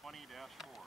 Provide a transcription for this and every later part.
twenty four.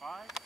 Five,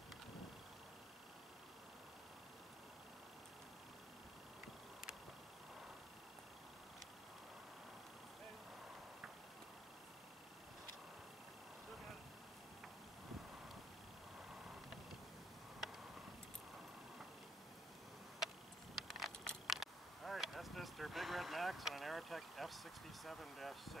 Der Big Red Max on an Aerotech F67-6.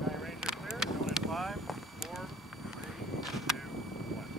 Sky Ranger clear, going in five, four, three, two, one.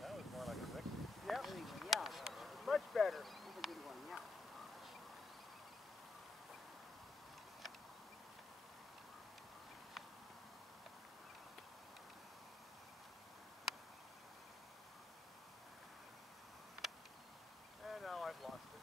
That was more like a six. Yep. Really good, yeah. Much better. That's a good one, yeah. And now I've lost it.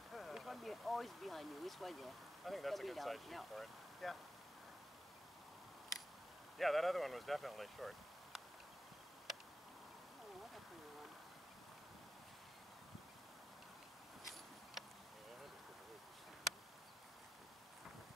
This one be always behind you. This way there. I think that's a good down, size sheet yeah. for it. Yeah. Yeah, that other one was definitely short. Oh, what a pretty one.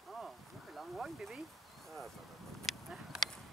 Oh, that's a long one, baby. Ah,